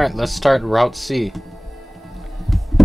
Alright, let's start Route C.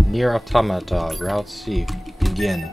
Nier Automata, Route C. Begin.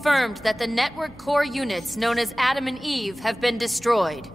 Confirmed that the network core units known as Adam and Eve have been destroyed.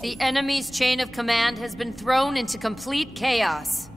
The enemy's chain of command has been thrown into complete chaos.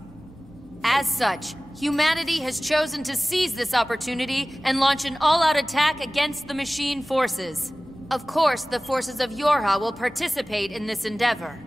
As such, humanity has chosen to seize this opportunity and launch an all-out attack against the machine forces. Of course, the forces of Yorha will participate in this endeavor.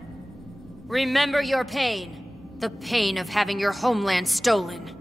Remember your pain. The pain of having your homeland stolen.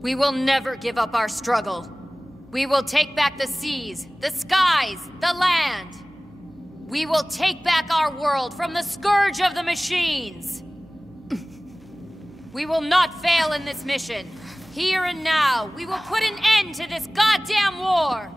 We will never give up our struggle. We will take back the seas, the skies, the land. We will take back our world from the scourge of the machines. we will not fail in this mission. Here and now, we will put an end to this goddamn war.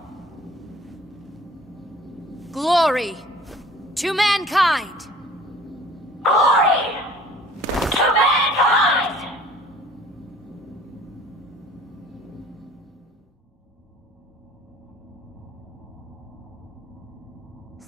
Glory to mankind. Glory to mankind!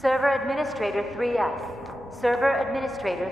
Server Administrator 3S. Server Administrator...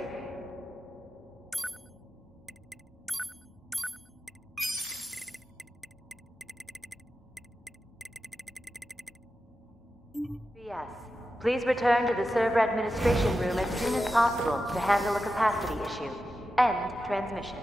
Please return to the server administration room as soon as possible to handle a capacity issue. End transmission.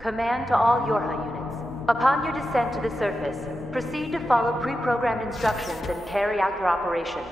Command to all Yorha units. Upon your descent to the surface, proceed to follow pre-programmed instructions and carry out your operations.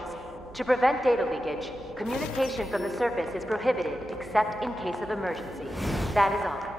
To prevent data leakage, communication from the surface is prohibited except in case of emergency. That is all.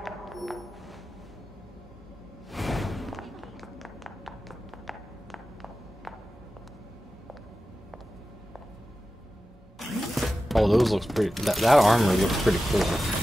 Oh, those looks pretty. That, that armor looks pretty cool.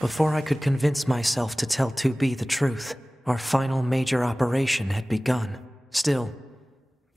Before I could convince myself to tell 2B the truth, our final major operation had begun. Still,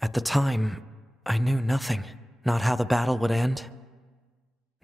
at the time, I knew nothing. Not how the battle would end,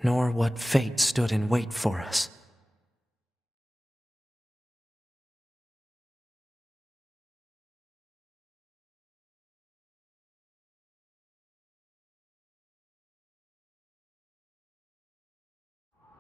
nor what fate stood in wait for us.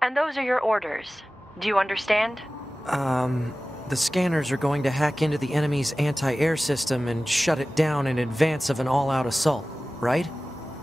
And those are your orders. Do you understand? Um, the scanners are going to hack into the enemy's anti-air system and shut it down in advance of an all-out assault, right?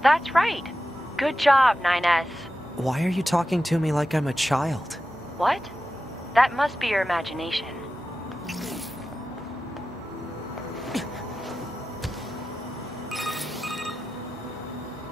That's right. Good job, 9S. Why are you talking to me like I'm a child? What? That must be your imagination.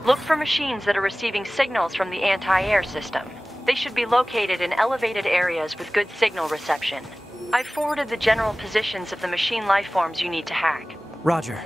Look for machines that are receiving signals from the anti-air system. They should be located in elevated areas with good signal reception. I've forwarded the general positions of the machine lifeforms you need to hack. Roger.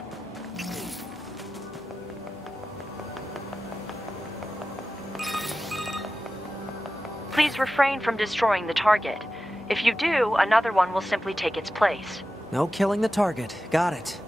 Please refrain from destroying the target. If you do, another one will simply take its place. No killing the target. Got it.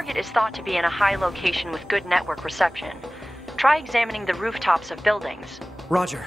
Target is thought to be in a high location with good network reception. Try examining the rooftops of buildings. Roger.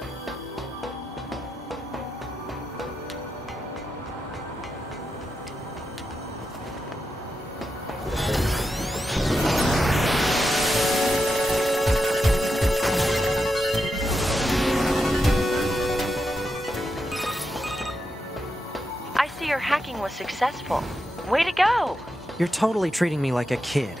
Successful. Way to go! You're totally treating me like a kid.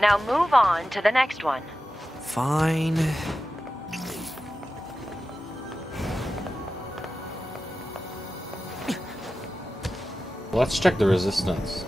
Now move on to the next one. Fine. Let's check the resistance.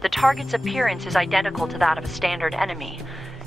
The target's appearance is identical to that of a standard enemy.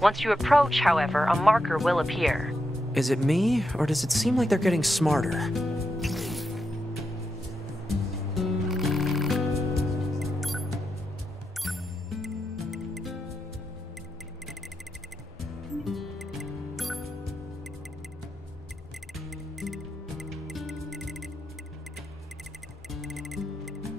Once you approach, however, a marker will appear. Is it me, or does it seem like they're getting smarter?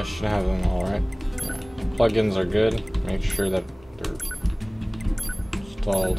I should have them all right. Plugins are good. Make sure that they're installed.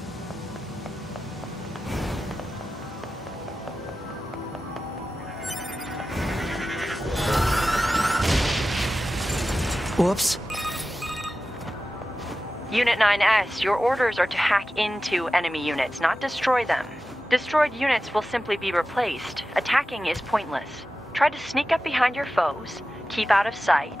Unit 9S, your orders are to hack into enemy units, not destroy them. Destroyed units will simply be replaced. Attacking is pointless. Try to sneak up behind your foes, keep out of sight,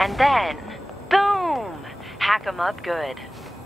and then, boom! Hack them up good.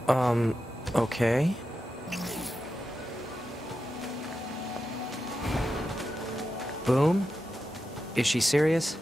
Um, okay. Boom? Is she serious?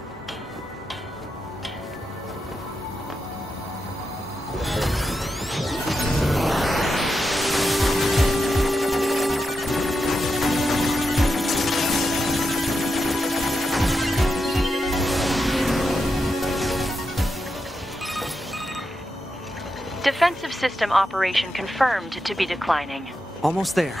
System operation confirmed to be declining. Almost there.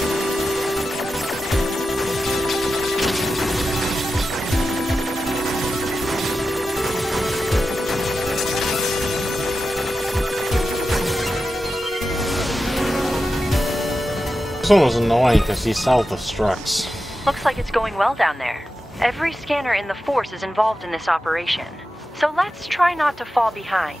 This one was annoying because he self-destructs. Looks like it's going well down there. Every scanner in the force is involved in this operation. So let's try not to fall behind.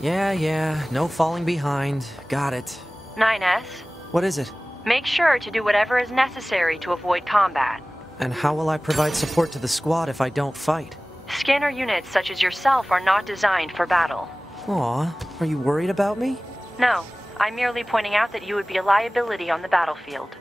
Yeah, yeah, no falling behind. Got it. 9S, What is it? make sure to do whatever is necessary to avoid combat. And how will I provide support to the squad if I don't fight? Scanner units such as yourself are not designed for battle. Aw, are you worried about me? No, I'm merely pointing out that you would be a liability on the battlefield.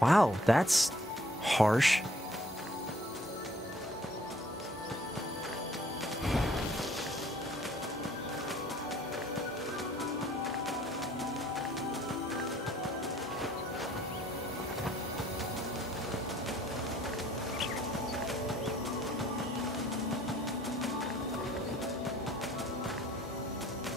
Wow, that's harsh.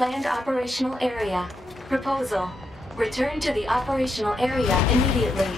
Planned operational area. Proposal. Return to the operational area immediately.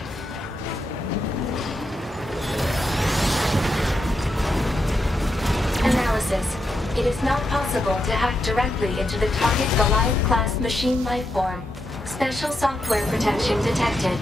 Analysis. It is not possible to hack directly into the target Goliath-class machine lifeform. Special software protection detected.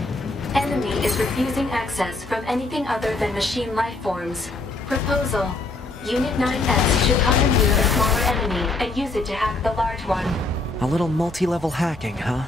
Enemy is refusing access from anything other than machine lifeforms. Proposal. Unit 9S should commandeer a smaller enemy and use it to hack the large one. A little multi-level hacking, huh?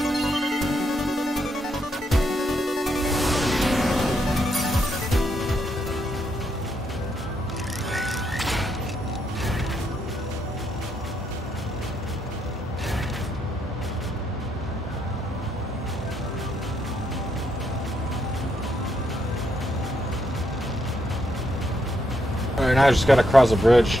I just gotta cross a bridge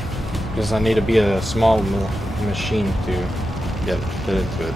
because I need to be a small ma- machine to get fit into it.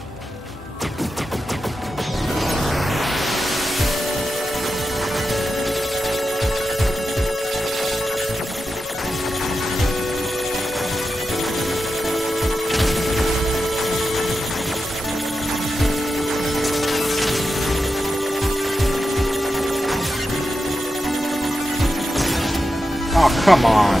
Oh, come on.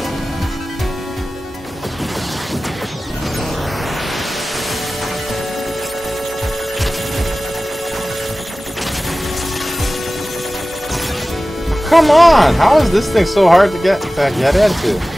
Come on! How is this thing so hard to get to get into?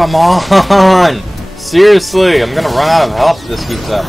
Come on! Seriously, I'm gonna run out of health if this keeps up.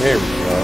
There we go.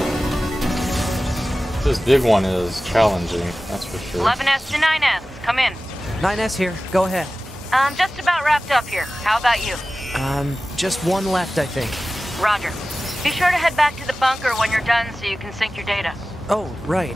This dig one is challenging, that's for sure. 11S to 9S, come in. 9S here, go ahead. I'm just about wrapped up here. How about you? Um, just one left, I think. Roger. Be sure to head back to the bunker when you're done so you can sync your data. Oh, right.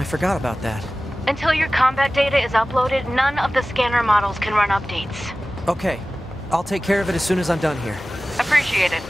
I forgot about that. Until your combat data is uploaded, none of the scanner models can run updates. Okay, I'll take care of it as soon as I'm done here. Appreciate it.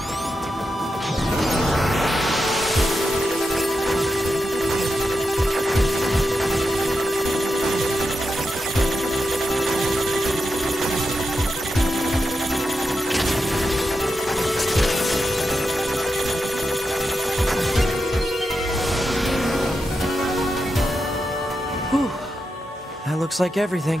Looks like everything.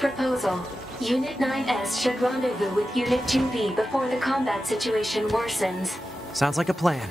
Proposal. Unit 9S should rendezvous with Unit 2B before the combat situation worsens. Sounds like a plan.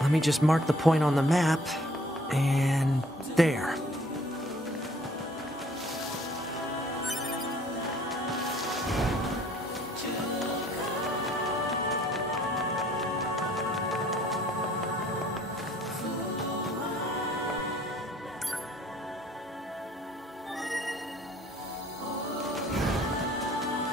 Let me just mark the point on the map. And there.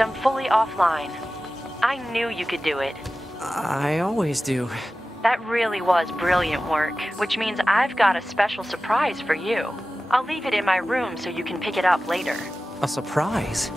System fully offline. I knew you could do it. I always do. That really was brilliant work, which means I've got a special surprise for you. I'll leave it in my room so you can pick it up later. A surprise.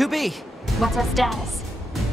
2B. What's our status?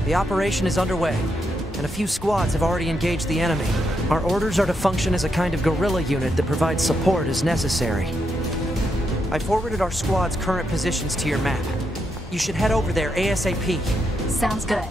The operation is underway, and a few squads have already engaged the enemy. Our orders are to function as a kind of guerrilla unit that provides support as necessary. I forwarded our squad's current positions to your map. You should head over there ASAP. Sounds good.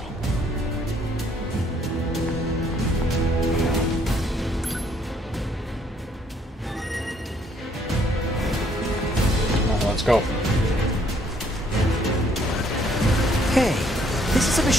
Let's go.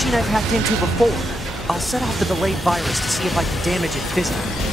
Machine I've hacked into before. I'll set off the delayed virus to see if I can damage it physically.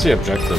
What's the objective?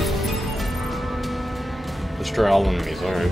Destroy all enemies, alright.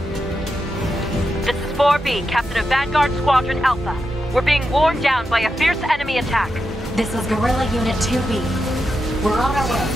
This is 4B, Captain of Vanguard Squadron Alpha. We're being worn down by a fierce enemy attack. This is Guerrilla Unit 2B. We're on our way.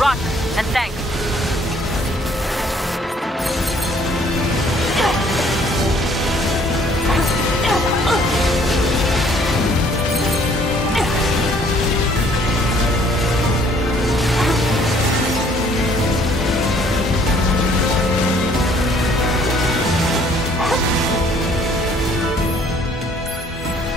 Roger, and thanks. Thanks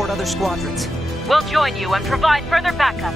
support other squadrons. We'll join you and provide further backup.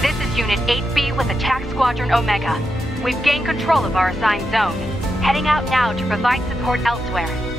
This is Unit 8B with Attack Squadron Omega. We've gained control of our assigned zone. Heading out now to provide support elsewhere.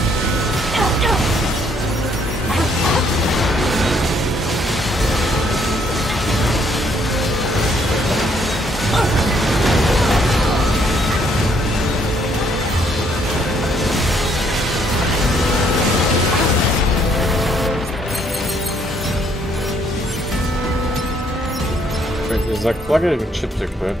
Is that collected chips equipped?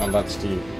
Oh, that's Steve.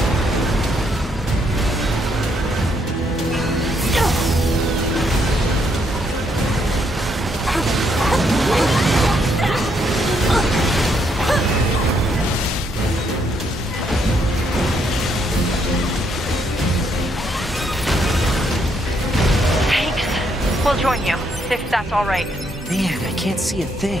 All right. Man, I can't see a thing.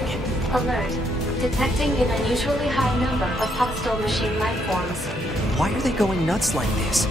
Alert. Detecting an unusually high number of hostile machine life forms. Why are they going nuts like this?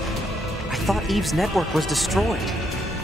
I thought Eve's network was destroyed.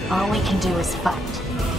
All we can do is fight.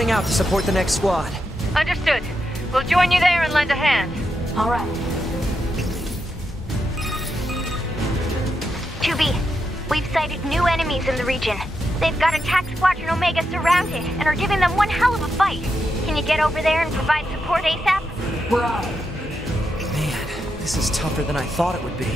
Heading out to support the next squad. Understood. We'll join you there and lend a hand. All right. 2B. We've sighted new enemies in the region. They've got attack Squadron Omega surrounded and are giving them one hell of a fight. Can you get over there and provide support ASAP? We're on. Man, this is tougher than I thought it would be.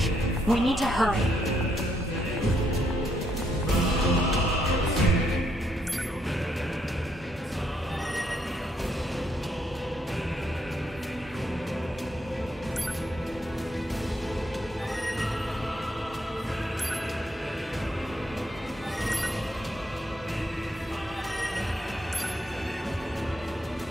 We need to hurry.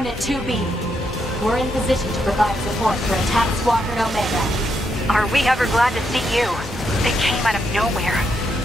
Unit 2B. We're in position to provide support for Attack Squadron Omega. Are we ever glad to see you? They came out of nowhere.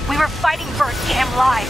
We were fighting for our damn lives.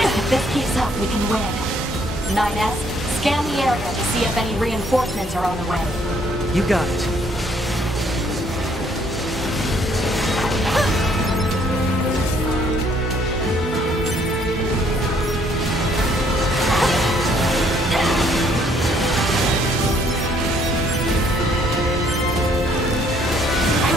If this keeps up, we can win. 9S, scan the area to see if any reinforcements are on the way. You got it.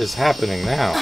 Is happening now?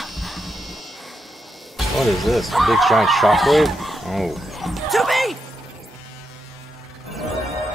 What is this? A big giant shockwave? Oh. Toby!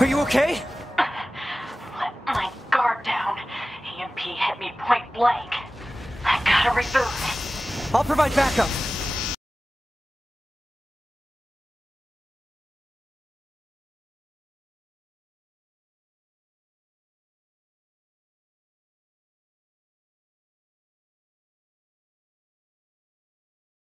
Are you okay? Let my guard down. EMP hit me point blank. I gotta reboot. I'll provide backup.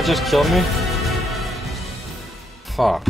That just kill me? Fuck.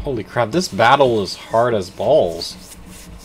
Holy crap, this battle is hard as balls.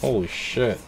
Holy shit.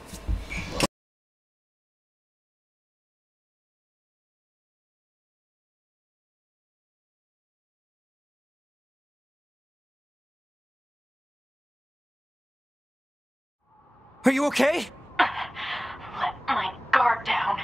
Are you okay? Let my guard down.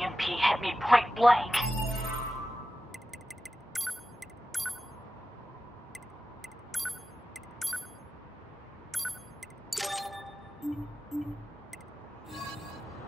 EMP hit me point blank.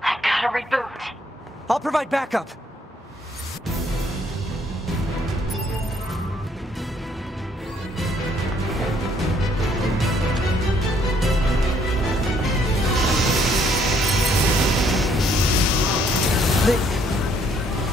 I gotta reboot. I'll provide backup.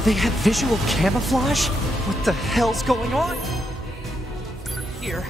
They have visual camouflage? What the hell's going on? Here.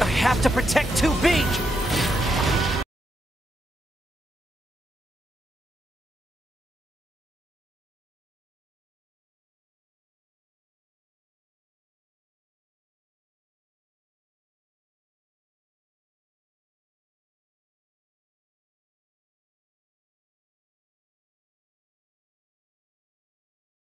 I have to protect 2B!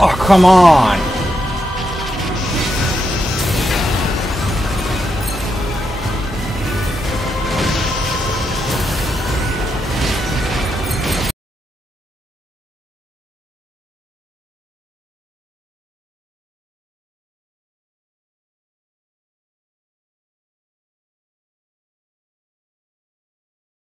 Oh, come on!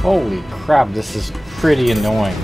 Holy crap, this is pretty annoying.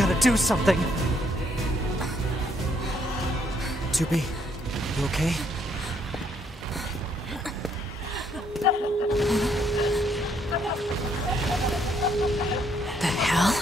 Gotta do something. 2B, you okay? The hell?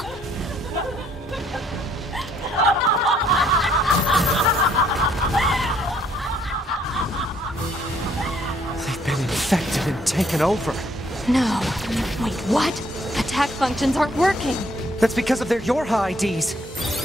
They've been infected and taken over. No. Wait, what? Attack functions aren't working. That's because of their Yorha IDs.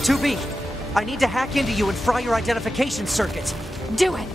2B, I need to hack into you and fry your identification circuit. Do it.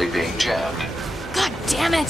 Currently being jammed. God damn it!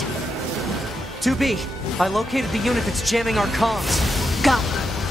2B, I located the unit that's jamming our comms. Go.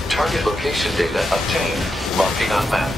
Target location data obtained. Marking on map.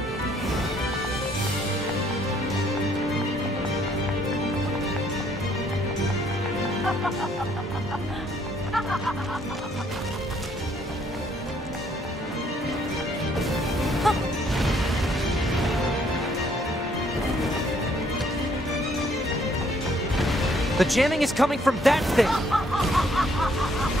The jamming is coming from that thing!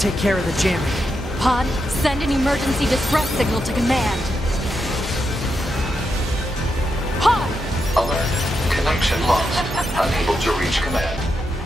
take care of the jamming. Pod, send an emergency distress signal to command. Pod! Alert. Connection lost. Unable to reach command.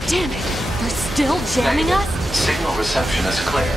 Damn it! They're still jamming us? Signal reception is clear.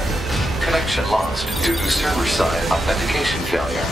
Connection lost due to server-side authentication failure.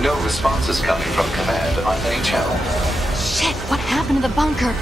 No responses coming from command on any channel. Shit, what happened to the bunker?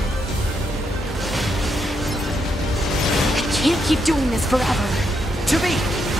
I can't keep doing this forever. 2B!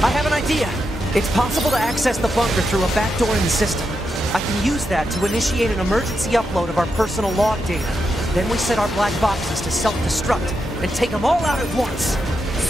I have an idea! It's possible to access the bunker through a back door in the system. I can use that to initiate an emergency upload of our personal log data. Then we set our black boxes to self-destruct and take them all out at once.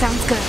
Sounds good.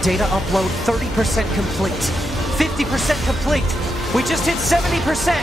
Data upload 30% complete. 50% complete! We just hit 70%!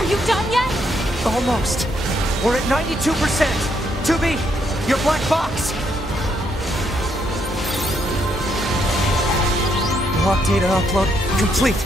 Are you done yet? Almost. We're at 92%! 2B, your black box! Log data upload complete.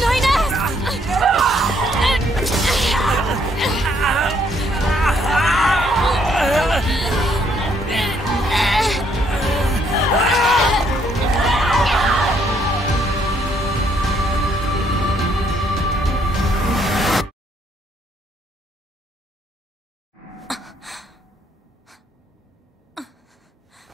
Nine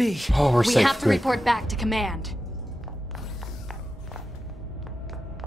be. Oh, we're We safe. have to report back to command.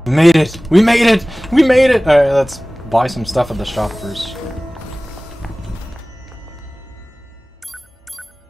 We made it! We made it! We made it! Alright, let's buy some stuff at the shop first.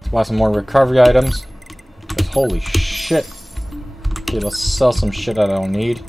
Let's buy some more recovery items. 'Cause holy shit. Okay, let's sell some shit I don't need.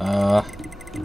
Uh,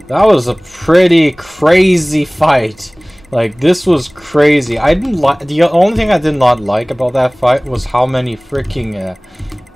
that was a pretty crazy fight. Like, this was crazy. I didn't like- the only thing I did not like about that fight was how many freaking, uh,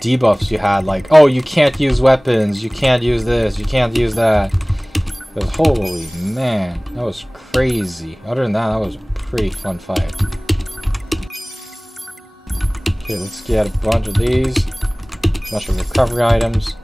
debuffs you had. Like, oh, you can't use weapons, you can't use this, you can't use that. But holy man, that was crazy. Other than that, that was a pretty fun fight. Okay, let's get a bunch of these. bunch of recovery items.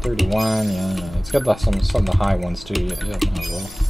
31, yeah, yeah. Let's get some, some of the high ones too. Yeah, yeah, as well.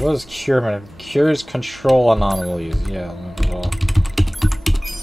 What is cure? man? Cures control anomalies. Yeah, well.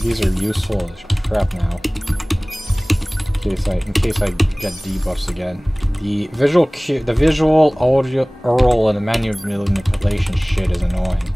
These are useful as crap now. In case I, in case I get debuffs again. The visual, the visual, audio, oral, and the manual manipulation shit is annoying.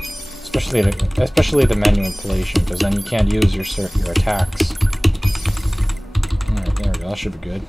Especially the, especially the manual manipulation, because then you can't use your your attacks. Alright, there we go. That should be good.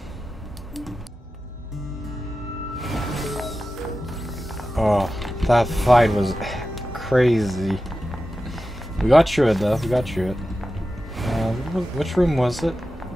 Oh, that fight was crazy. We got through it though, we got through it. Uh, which room was it?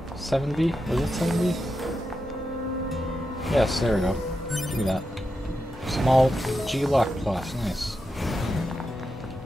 7B? Was it 7B? Yes, there we go. Give me that. Small G-Lock plus, nice.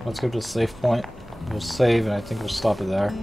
Let's go to the safe point. We'll save and I think we'll stop it there.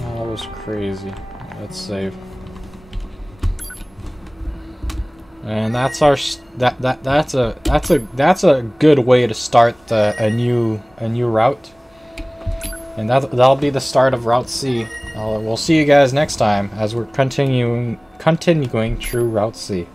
Oh, that was crazy. Let's save. And that's our that that that's a that's a that's a good way to start uh, a new a new route. And that that'll be the start of Route C. Uh, we'll see you guys next time as we're continuing continuing through Route C.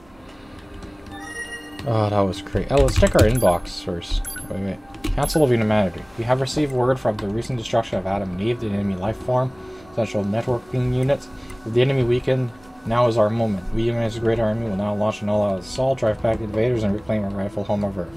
Oh, that was great. Oh, let's check our inbox first. Wait, wait. Council of Humanity. We have received word from the recent destruction of Adam and Eve, the enemy life form, central networking units. With the enemy weakened, now is our moment. We, a great army, will now launch an all-out assault, drive back invaders, and reclaim our rightful home of Earth.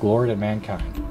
Glory to mankind.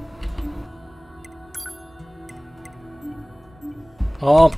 Oh,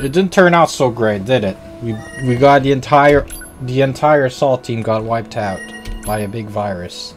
it didn't turn out so great, did it? We we got the entire the entire assault team got wiped out by a big virus.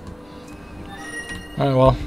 Alright, well,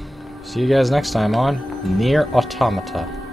see you guys next time on Nier Automata.